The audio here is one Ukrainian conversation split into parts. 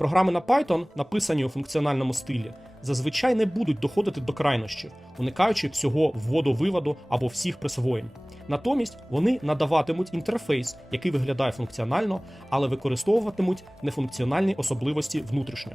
Програми на Python, написані у функціональному стилі, зазвичай не будуть доходити до крайнощів, уникаючи всього вводу-виводу або всіх присвоєнь. Натомість вони надаватимуть інтерфейс, який виглядає функціонально, але використовуватимуть нефункціональні особливості внутрішньо.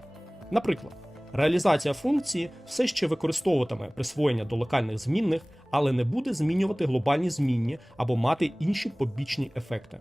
Наприклад, реалізація функції все ще використовуватиме присвоєння до локальних змінних, але не буде змінювати глобальні змінні або мати інші побічні ефекти.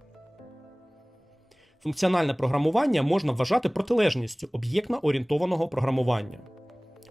Функціональне програмування можна вважати протилежністю об'єктно-орієнтованого програмування.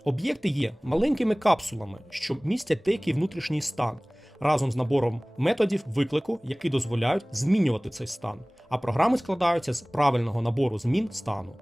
Об'єкти є маленькими капсулами, що містять деякий внутрішній стан, разом з набором методів виклику, які дозволяють змінювати цей стан, а програми складаються з правильного набору змін стану.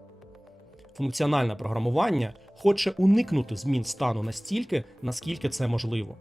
Функціональне програмування хоче уникнути змін стану настільки, наскільки це можливо,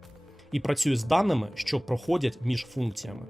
і працює з даними, що проходять між функціями.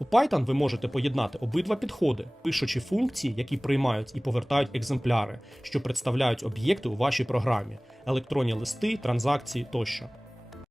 У Python ви можете поєднати обидва підходи, пишучи функції, які приймають і повертають екземпляри, що представляють об'єкти у вашій програмі, електронні листи, транзакції тощо.